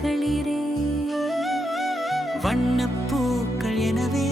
மகளிரே வண்ணப்பூக்கள் எனவே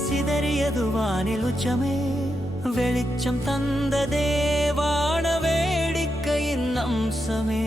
சிதறியது வானில் உச்சமே. வெளிச்சம் தந்ததே வான வேடிக்கையின் அம்சமே.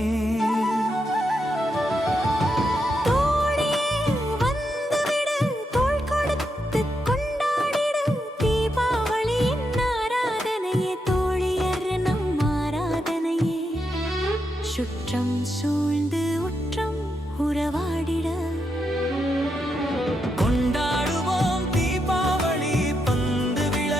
சுற்றம் சூழ்ந்து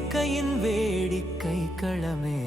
வேடிக்கையின் வேடிக்கை களமே.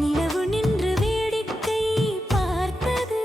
நிலவு நின்று வேடிக்கை பார்த்தது.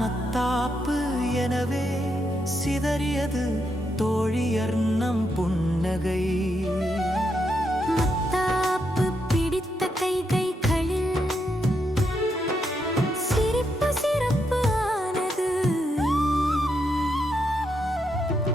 மத்தாப்பு எனவே சிதறியது. தோழியர் நம் புன்னகை. மத்தாப்பு பிடித்த கைகைகளில் சிரிப்பு சிறப்பு ஆனது.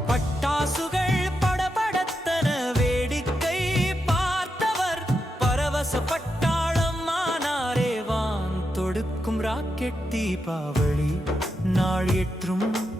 பட்டாசுகள் படபடத்தன வேடிக்கை பார்த்தவர் பரவசப்பட்டாளம் ஆனாரே வான் தொடுக்கும் ராக்கெட் தீபாவளி. நாள் எற்றும்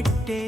பண்டிகை ராக்கெட்டே